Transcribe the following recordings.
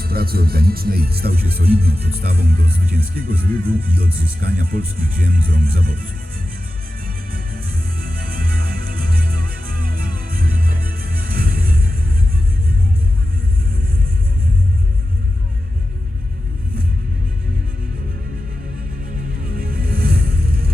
Los pracy organicznej stał się solidną podstawą do zwycięskiego zrywu i odzyskania polskich ziem z rąk zaborców.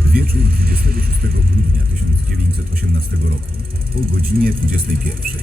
Wieczór 26 grudnia 1918 roku o godzinie 21.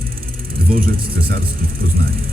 Dworzec cesarski w Poznaniu.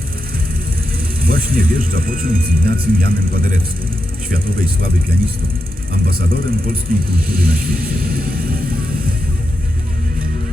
Właśnie wjeżdża pociąg z Ignacym Janem Paderewskim, światowej sławy pianistą, ambasadorem polskiej kultury na świecie.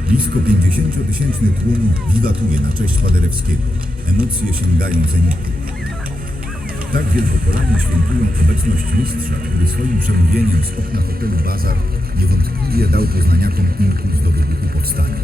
Blisko 50-tysięczny tłum wiwatuje na cześć Paderewskiego. Emocje sięgają zenitu. Tak Wielkopolanie świętują obecność mistrza, który swoim przemówieniem z okna hotelu Bazar niewątpliwie dał poznaniakom impuls do wybuchu powstania.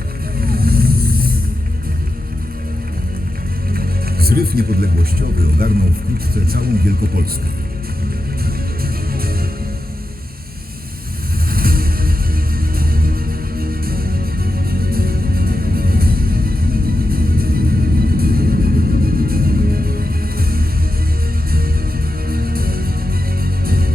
Zryw niepodległościowy ogarnął wkrótce całą Wielkopolskę. –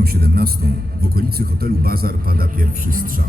godziną 17, w okolicy hotelu Bazar pada pierwszy strzał.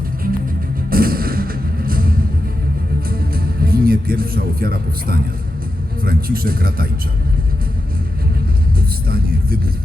Ginie pierwsza ofiara powstania, Franciszek Ratajczak. Powstanie wybuchło.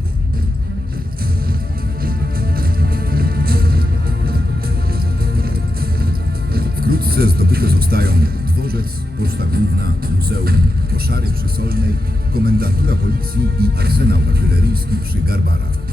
Wkrótce zdobyte zostają dworzec, poczta główna, muzeum, koszary przy Solnej, komendantura policji i arsenał artyleryjski przy Garbarach.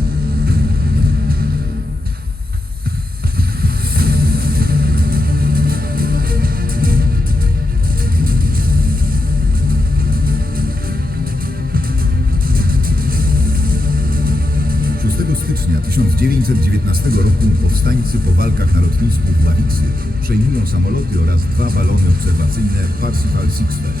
Szóstego stycznia 1919 roku powstańcy po walkach na lotnisku w Ławicy przejmują samoloty oraz dwa balony obserwacyjne Parsifal Sixfeld.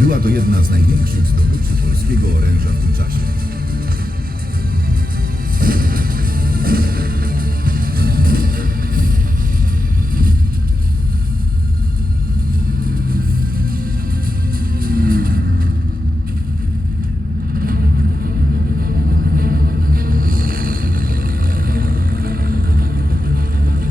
Była to jedna z największych zdobyczy polskiego oręża w tym czasie. –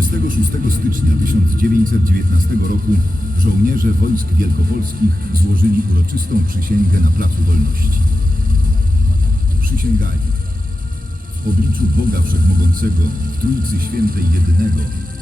26 stycznia 1919 roku żołnierze wojsk wielkopolskich złożyli uroczystą przysięgę na Placu Wolności. Przysięgali w obliczu Boga Wszechmogącego, w Trójcy Świętej Jedynego,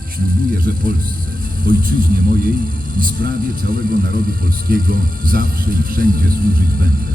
ślubuję, że Polsce, Ojczyźnie mojej i sprawie całego narodu polskiego zawsze i wszędzie służyć będę.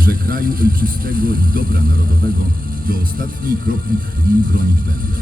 Że kraju ojczystego i dobra narodowego do ostatniej kropli krwi bronić będę.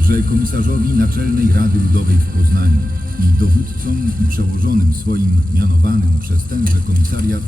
Że komisarzowi Naczelnej Rady Ludowej w Poznaniu i dowódcom i przełożonym swoim mianowanym przez tenże komisariat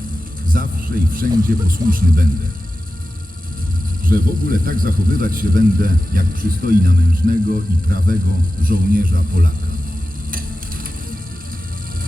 zawsze i wszędzie posłuszny będę że w ogóle tak zachowywać się będę, jak przystoi na mężnego i prawego żołnierza Polaka.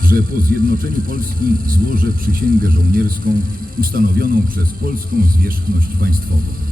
Że po zjednoczeniu Polski złożę przysięgę żołnierską ustanowioną przez polską zwierzchność państwową.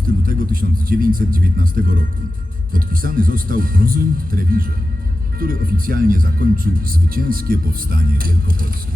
16 lutego 1919 roku podpisany został rozum Trewirze, który oficjalnie zakończył zwycięskie powstanie wielkopolskie.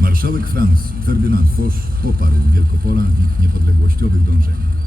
Marszałek Francji Ferdynand Foch poparł Wielkopolan w ich niepodległościowych dążeniach.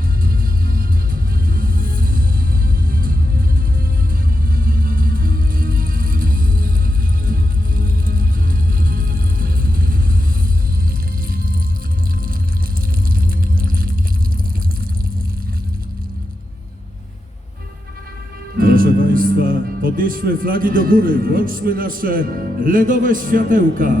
Proszę Państwa, podnieśmy flagi do góry, włączmy nasze LEDowe światełka.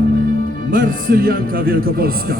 Marsylianka Wielkopolska.